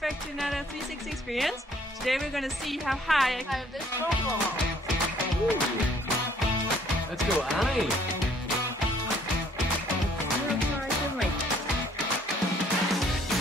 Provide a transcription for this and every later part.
back to another 360 experience. Today we're gonna see how high I climb this rope wall. Let's go, Annie.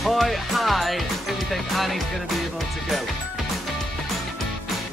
How high do you think Annie's going to be able to go? You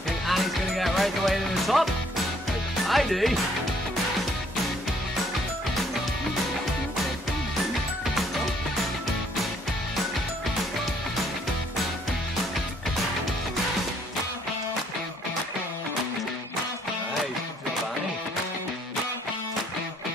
think Annie's going to get right the way to the top? I do.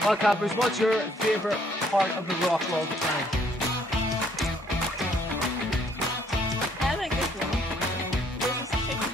Well, Cappers, what's your favourite part of the rock wall climb? I like this one. This is tricky.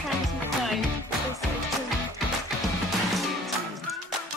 Kind of climb. This is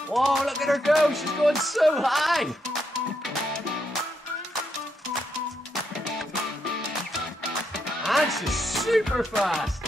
Whoa, look at her go! She's going so high! And she's super fast!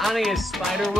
Annie is Spider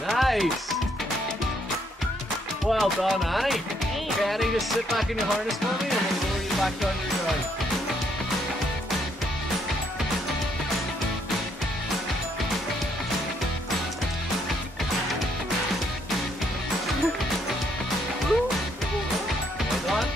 Nice! Well done, Annie. Okay, Annie, just sit back in your harness for me and we'll lower you back down to. Well done.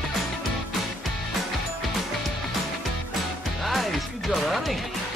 Nice, good job, Annie.